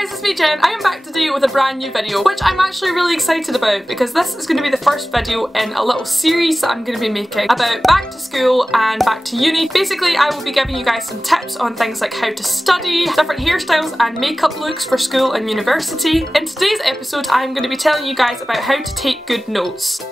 guys, it's me Jen. I am back today with a brand new video, which I'm actually really excited about because this is going to be the first video in a little series that I'm going to be making about back to school and back to uni. Basically, I will be giving you guys some tips on things like how to study, different hairstyles and makeup looks for school and university. In today's episode, I'm going to be telling you guys about how to take good notes.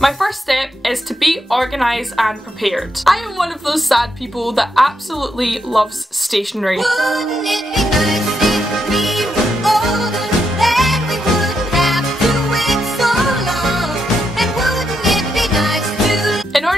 My first step is to be organised and prepared. I am one of those sad people that absolutely loves stationery.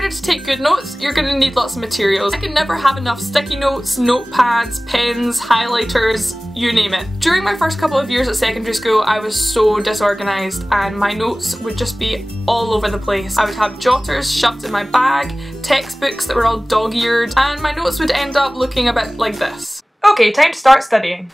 Order to take good notes, you're going to need lots of materials. I can never have enough sticky notes, notepads, pens, highlighters, you name it. During my first couple of years at secondary school, I was so disorganised and my notes would just be all over the place. I would have jotters shoved in my bag, textbooks that were all dog-eared, and my notes would end up looking a bit like this. Okay, time to start studying.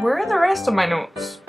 Where are the rest of my notes?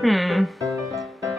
Hmm.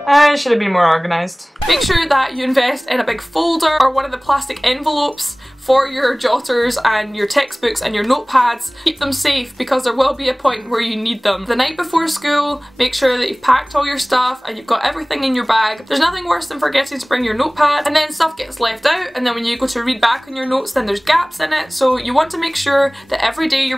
I should have been more organised. Make sure that you invest in a big folder or one of the plastic envelopes for your jotters and your textbooks and your notepads. Keep them safe because there will be a point where you need them. The night before school, make sure that you've packed all your stuff and you've got everything in your bag. There's nothing worse than forgetting to bring your notepad and then stuff gets left out and then when you go to read back on your notes then there's gaps in it. So you want to make sure that every day you're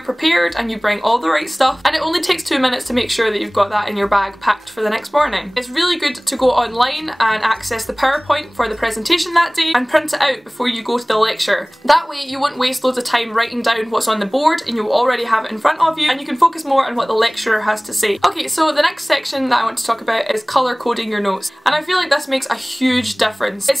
prepared and you bring all the right stuff and it only takes two minutes to make sure that you've got that in your bag packed for the next morning. It's really good to go online and access the PowerPoint for the presentation that day and print it out before you go to the lecture. That way you won't waste loads of time writing down what's on the board and you'll already have it in front of you and you can focus more on what the lecturer has to say. Okay, so the next section that I want to talk about is colour coding your notes and I feel like this makes a huge difference. It's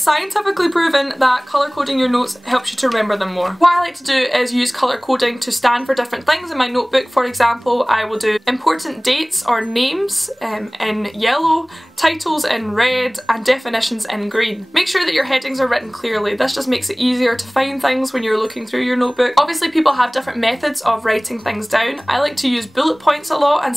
scientifically proven that colour coding your notes helps you to remember them more. What I like to do is use colour coding to stand for different things in my notebook. For example, I will do important dates or names um, in yellow, titles in red and definitions in green. Make sure that your headings are written clearly. This just makes it easier to find things when you're looking through your notebook. Obviously people have different methods of writing things down. I like to use bullet points a lot and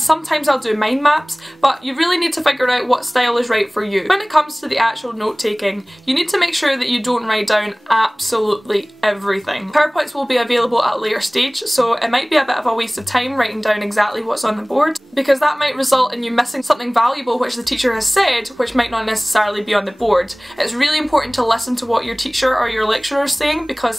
sometimes I'll do mind maps but you really need to figure out what style is right for you. When it comes to the actual note taking you need to make sure that you don't write down absolutely everything. PowerPoints will be available at a later stage so it might be a bit of a waste of time writing down exactly what's on the board because that might result in you missing something valuable which the teacher has said which might not necessarily be on the board. It's really important to listen to what your teacher or your lecturer is saying because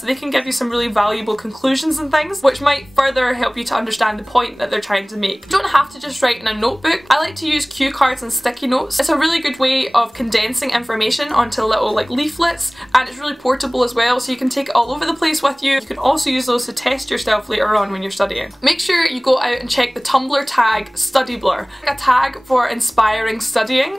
they can give you some really valuable conclusions and things which might further help you to understand the point that they're trying to make. You don't have to just write in a notebook. I like to use cue cards and sticky notes. It's a really good way of condensing information onto little like leaflets and it's really portable as well so you can take it all over the place with you. You can also use those to test yourself later on when you're studying. Make sure you go out and check the Tumblr tag Studyblr. A tag for inspiring studying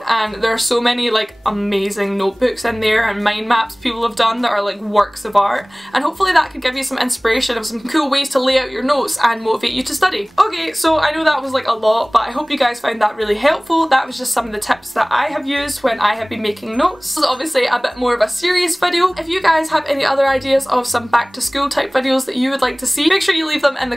and there are so many like amazing notebooks in there and mind maps people have done that are like works of art and hopefully that could give you some inspiration of some cool ways to lay out your notes and motivate you to study. Okay so I know that was like a lot but I hope you guys found that really helpful. That was just some of the tips that I have used when I have been making notes. This is obviously a bit more of a serious video. If you guys have any other ideas of some back to school type videos that you would like to see make sure you leave them in the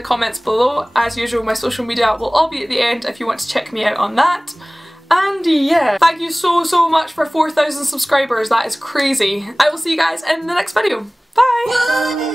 comments below. As usual my social media will all be at the end if you want to check me out on that. And yeah, thank you so, so much for 4,000 subscribers. That is crazy. I will see you guys in the next video. Bye!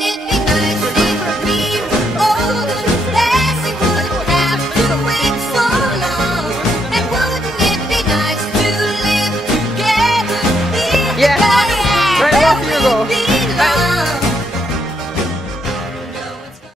Diego.